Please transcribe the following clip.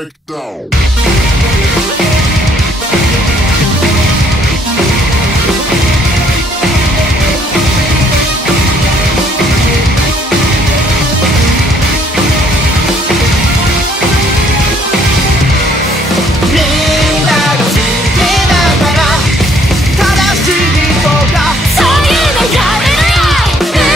breakdown.